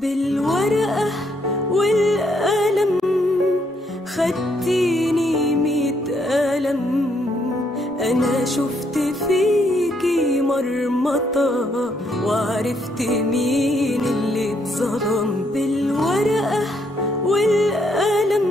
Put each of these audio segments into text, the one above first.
بالورقة والقلم. خدتيني ميت قلم. أنا شفت فيكي مرمطة وعرفت مين اللي اتظلم بالورقة والقلم.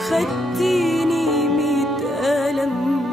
خدتيني ميت قلم.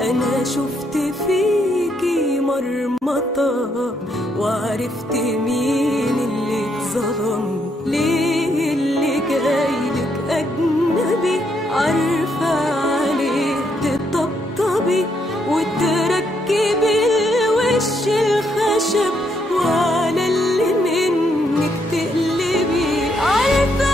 أنا شفت فيكي مرمطة وعرفت مين اللي اتظلم ليه اللي جايلك أجنبي؟ عارفة عليه تطبطبي وتركبي الوش الخشب وعلى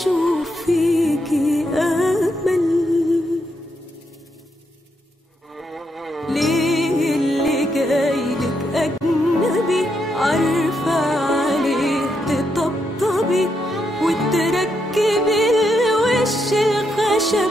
بشوف فيكي أمل. ليه اللي جايلك أجنبي؟ عارفة عليه تطبطبي وتركبي الوش الخشب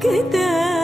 que te.